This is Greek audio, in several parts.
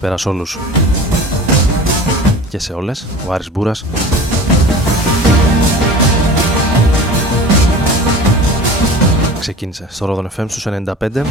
Καλησπέρα σε όλους και σε όλες. Ο Άρης Μπούρας. Ξεκίνησε στο Ρόδον FM στους 95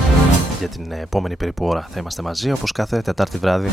για την επόμενη περίπου ώρα θα είμαστε μαζί όπως κάθε Τετάρτη βράδυ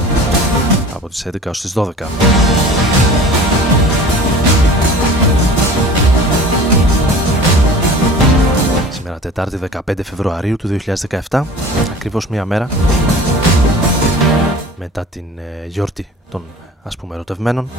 από τις 11 ως τις 12. Σήμερα Τετάρτη 15 Φεβρουαρίου του 2017 ακριβώς μία μέρα μετά την ε, γιορτή των ας πούμε ερωτευμένων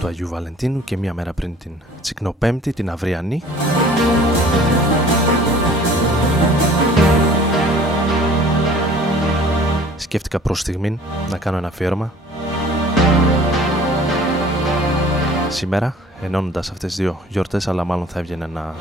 του Αγίου Βαλεντίνου και μία μέρα πριν την Τσικνοπέμπτη, την Αυριανή. Σκέφτηκα προς στιγμή να κάνω ένα αφιέρωμα. Σήμερα ενώνοντας αυτές τις δύο γιορτές αλλά μάλλον θα έβγαινε ένα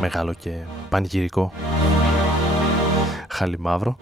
μεγάλο και πανηγυρικό χαλιμαύρο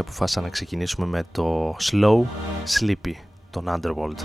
Έτσι αποφάσισα να ξεκινήσουμε με το Slow Sleepy, τον Underworld.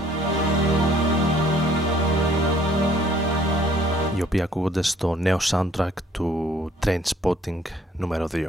Οι οποίοι ακούγονται στο νέο soundtrack του Train Spotting νούμερο 2.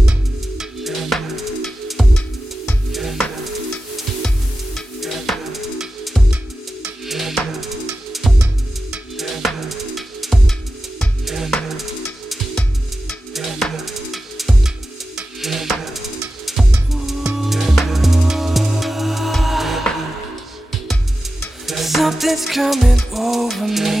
Something's coming over me.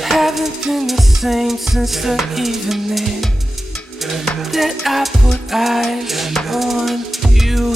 Haven't been the same since the evening that I put eyes on you.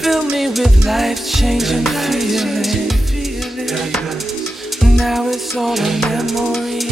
Fill me with life changing feelings. Now it's all a memory.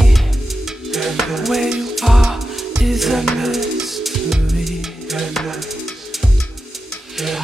Where you are is a mystery.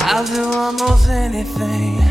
I'll do almost anything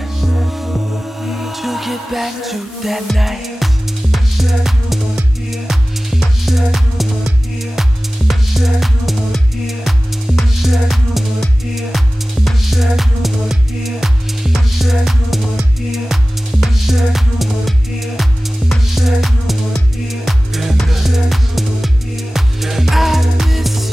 get back to that night.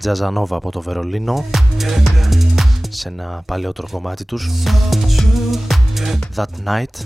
Τζαζανόβα από το Βερολίνο σε ένα παλαιότερο κομμάτι τους. That Night.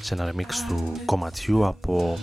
Σε ένα remix του κομματιού από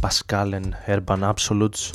Pascal and Urban Absolutes.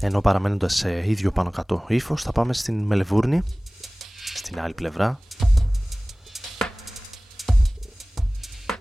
Ενώ παραμένοντας σε ίδιο πάνω κάτω ύφος θα πάμε στην Μελεβούρνη στην άλλη πλευρά.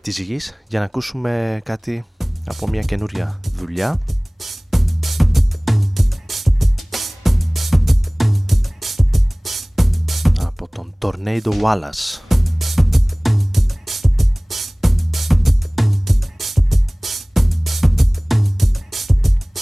Της γης για να ακούσουμε κάτι από μια καινούρια δουλειά. Από τον Tornado Wallace.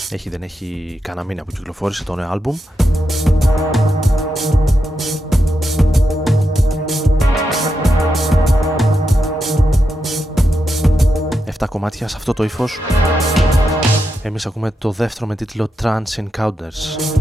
Έχει δεν έχει κανένα μήνα που κυκλοφόρησε το νέο άλμπουμ Εφτά κομμάτια σε αυτό το ύφος. Εμείς ακούμε το δεύτερο με τίτλο Trans Encounters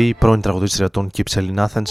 η πρώην τραγουδίστρια των Kypselin Athens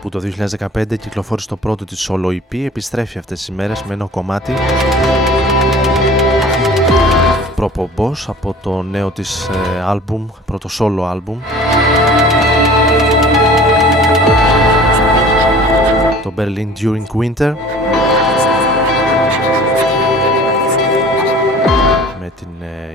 που το 2015 κυκλοφόρησε το πρώτο της solo EP επιστρέφει αυτές τις ημέρες με ένα κομμάτι προπομπός από το νέο της ε, άλμπουμ, πρώτο solo άλμπουμ. Το Berlin During Winter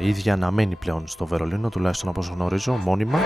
την ε, ίδια αναμένη πλέον στο Βερολίνο τουλάχιστον από όσο γνωρίζω μόνιμα.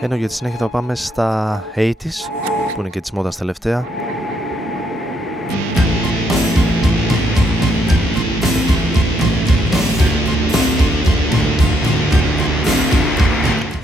Ενώ για τη συνέχεια θα πάμε στα 80s που είναι και της μόδας τελευταία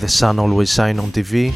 The Sun Always Shine on TV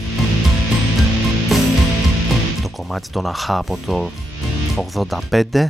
το κομμάτι των αχά από το 85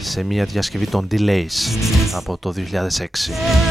σε μια διασκευή των Delays από το 2006.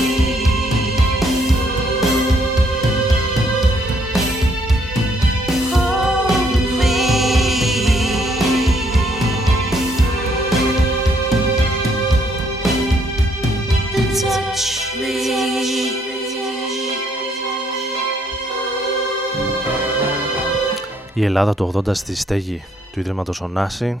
Ελλάδα του 80 στη στέγη του Ιδρύματος Ωνάση.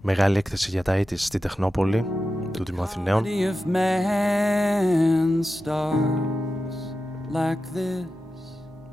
Μεγάλη έκθεση για τα ήτης στη Τεχνόπολη του Δήμου Αθηναίων.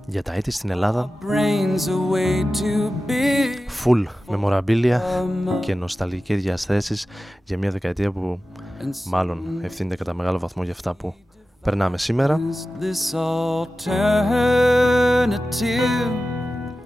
Για τα έτη στην Ελλάδα Full μεμοραμπίλια και νοσταλγικές διαστέσεις για μια δεκαετία που μάλλον ευθύνεται κατά μεγάλο βαθμό για αυτά που περνάμε σήμερα.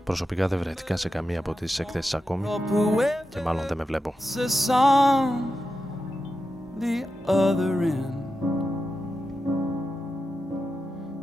Προσωπικά δεν βρέθηκα σε καμία από τις εκθέσεις ακόμη και μάλλον δεν με βλέπω.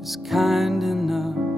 is kind enough to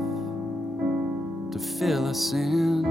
fill us in.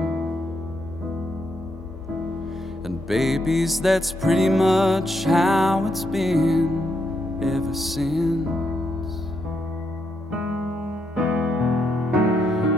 And babies, that's pretty much how it's been ever since.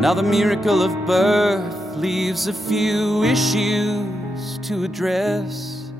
Now the miracle of birth leaves a few issues to address.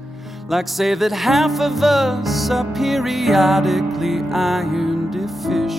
Like, say that half of us are periodically iron deficient.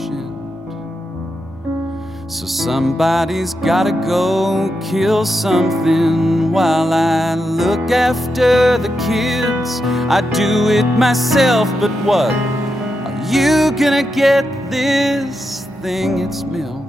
So somebody's gotta go kill something while I look after the kids. I do it myself, but what? Are you gonna get this thing? It's milk.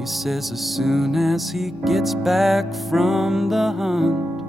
He says as soon as he gets back from the hunt,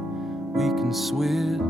we can switch.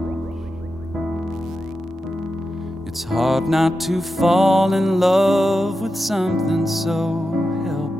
It's hard not to fall in love with something so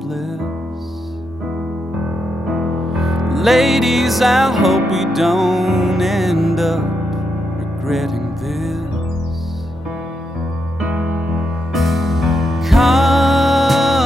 helpless. Ladies, I hope we don't end up regretting this. Comedy.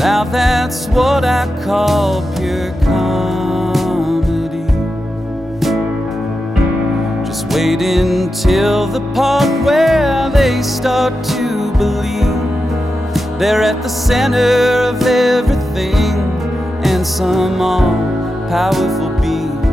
Now that's what I call pure comedy. Wait until the part where they start to believe they're at the center of everything and some all powerful being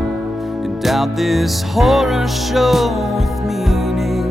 endowed this horror show with meaning.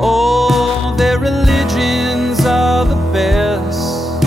Oh, their religions are the best.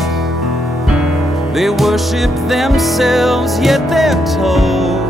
They worship themselves, yet they're totally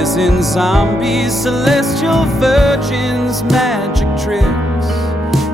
risen zombies, celestial virgins, magic tricks.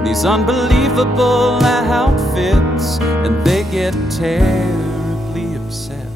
These unbelievable outfits, and they get terribly upset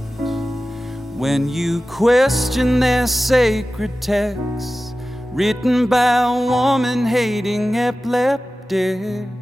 when you question their sacred texts written by a woman hating epileptics.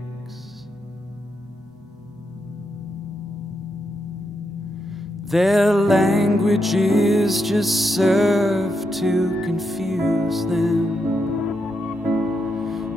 Their languages just serve to confuse them.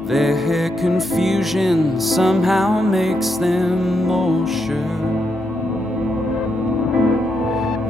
Their confusion somehow makes them more sure.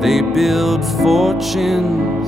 They build fortunes,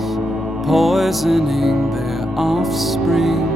poisoning their offspring,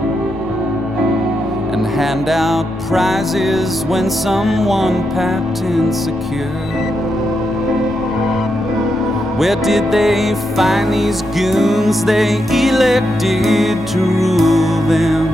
and hand out prizes when someone patent secure. Where did they find these goons they elected to rule them?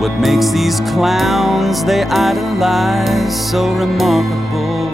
What makes these clowns they idolize so remarkable?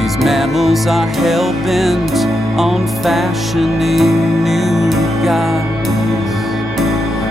These mammals are hell bent on fashioning new gods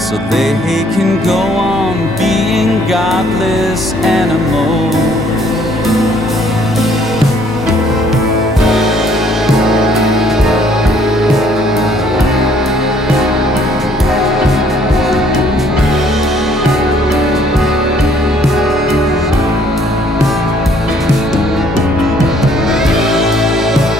so they can go on being godless animals.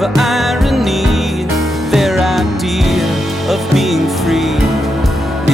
For irony? Their idea of being free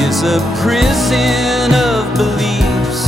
is a prison of beliefs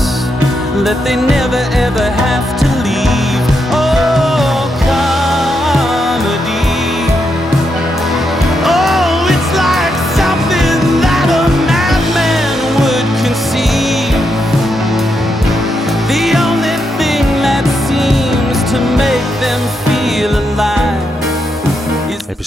that they never ever have to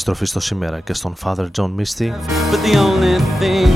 Επιστροφή στο σήμερα και στον Father John Misty But the only thing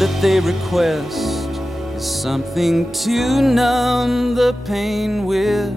that they request is something to numb the pain with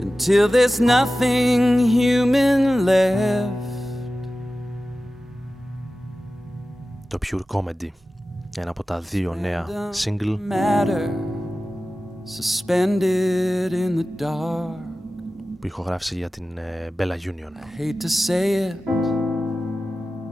until there's nothing human left. το Pure Comedy ένα από τα δύο νέα single Matter. suspended in the dark. Που ηχογράφησε για την Bella Union. I hate to say it,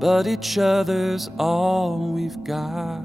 but each other's all we've got.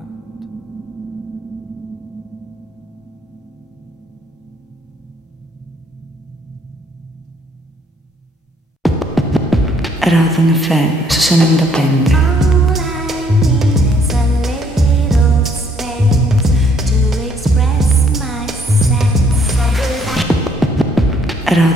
Ράδον FM στους 95.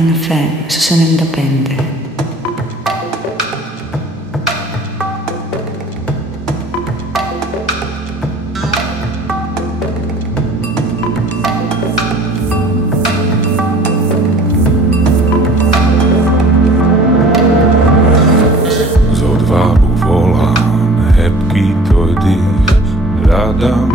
ten affè, se se ne indipende.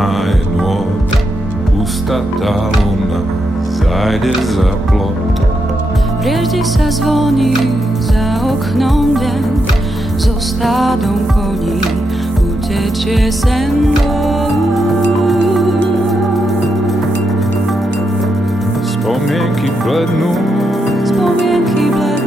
plná je pusta tá luna zajde za plot. Prieždy sa zvoní za oknom deň, so stádom koní utečie sen Spomienky blednú, spomienky blednú.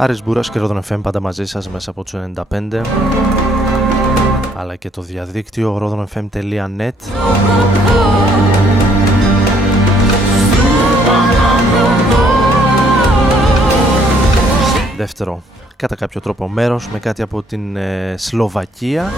Άρης Μπούρας και Ρόδον FM πάντα μαζί σας μέσα από τους 95 αλλά και το διαδίκτυο rodonfm.net Δεύτερο, κατά κάποιο τρόπο μέρος με κάτι από την ε, Σλοβακία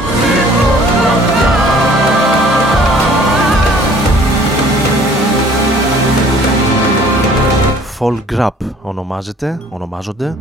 Fall Grab ονομάζεται, ονομάζονται.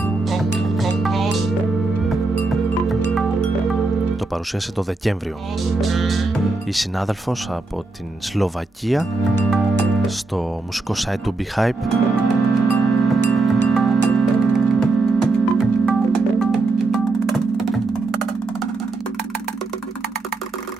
Το παρουσίασε το Δεκέμβριο. Η συνάδελφος από την Σλοβακία στο μουσικό site του Behype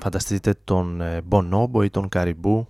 Φανταστείτε τον Bonobo ή τον Καριμπού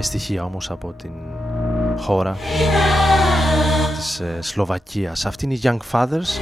με στοιχεία όμως από την χώρα της ε, Σλοβακίας. Αυτή είναι οι Young Fathers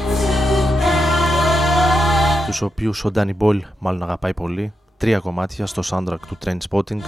τους οποίους ο Danny Boyle μάλλον αγαπάει πολύ. Τρία κομμάτια στο soundtrack του Train Spotting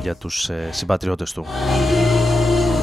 για τους ε, συμπατριώτες του.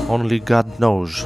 Only God Knows.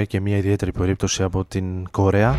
κυκλοφορία και μια ιδιαίτερη περίπτωση από την Κορέα.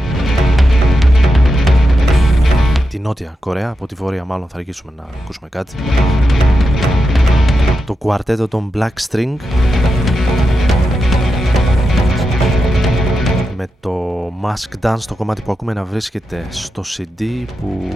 Τη Νότια Κορέα, από τη Βόρεια μάλλον θα αρχίσουμε να ακούσουμε κάτι. Το κουαρτέτο των Black String. Με το Mask Dance το κομμάτι που ακούμε να βρίσκεται στο CD που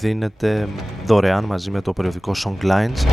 δίνεται δωρεάν μαζί με το περιοδικό Songlines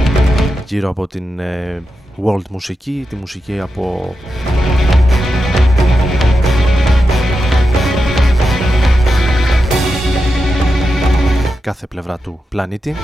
γύρω από την ε, world μουσική, τη μουσική από κάθε πλευρά του πλανήτη.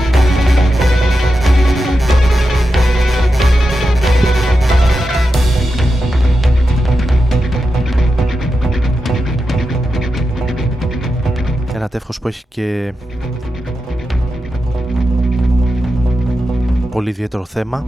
Ένα τεύχος που έχει και πολύ ιδιαίτερο θέμα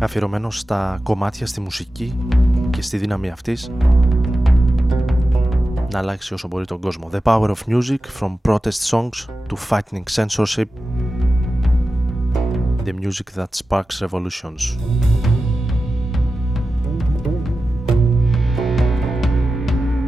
αφιερωμένο στα κομμάτια, στη μουσική και στη δύναμη αυτής να αλλάξει όσο μπορεί τον κόσμο. The power of music from protest songs to fighting censorship. The music that sparks revolutions.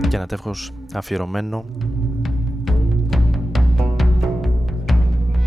Και ένα τεύχος αφιερωμένο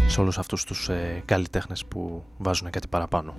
σε όλους αυτούς τους ε, καλλιτέχνες που βάζουν κάτι παραπάνω.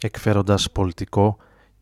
Εκφέροντας πολιτικό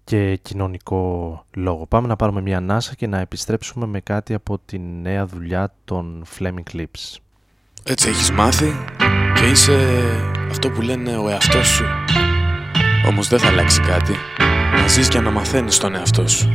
και κοινωνικό λόγο. Πάμε να πάρουμε μια ανάσα και να επιστρέψουμε με κάτι από τη νέα δουλειά των Fleming Lips. Έτσι έχεις μάθει και είσαι αυτό που λένε ο εαυτός σου. Όμως δεν θα αλλάξει κάτι. Να ζεις και να μαθαίνεις τον εαυτό σου.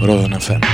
Ρόδο να φέρνω.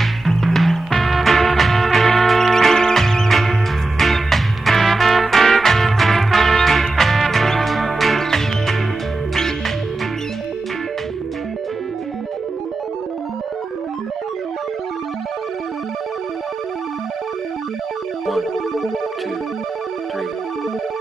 two, three,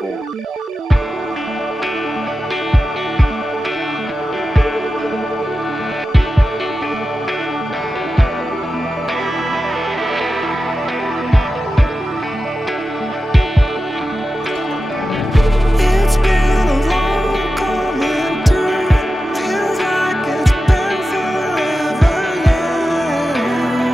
four.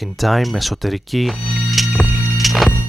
Time, εσωτερική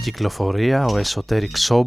κυκλοφορία, ο Esoteric Sob.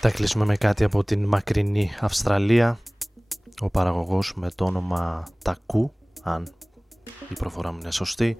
Θα κλείσουμε με κάτι από την μακρινή Αυστραλία. Ο παραγωγός με το όνομα Τακού, αν η προφορά μου είναι σωστή.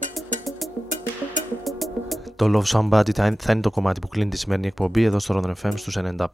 Το Love Somebody θα είναι το κομμάτι που κλείνει τη σημερινή εκπομπή εδώ στο Rodon FM στους 95.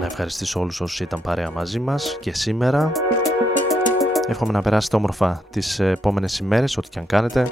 Να ευχαριστήσω όλους όσους ήταν παρέα μαζί μας και σήμερα. Εύχομαι να περάσετε όμορφα τις επόμενες ημέρες, ό,τι και αν κάνετε.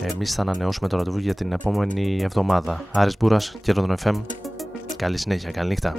Εμείς θα ανανεώσουμε το ραντεβού για την επόμενη εβδομάδα. Άρης Μπούρας και Rodon FM. Καλή συνέχεια, καλή νύχτα.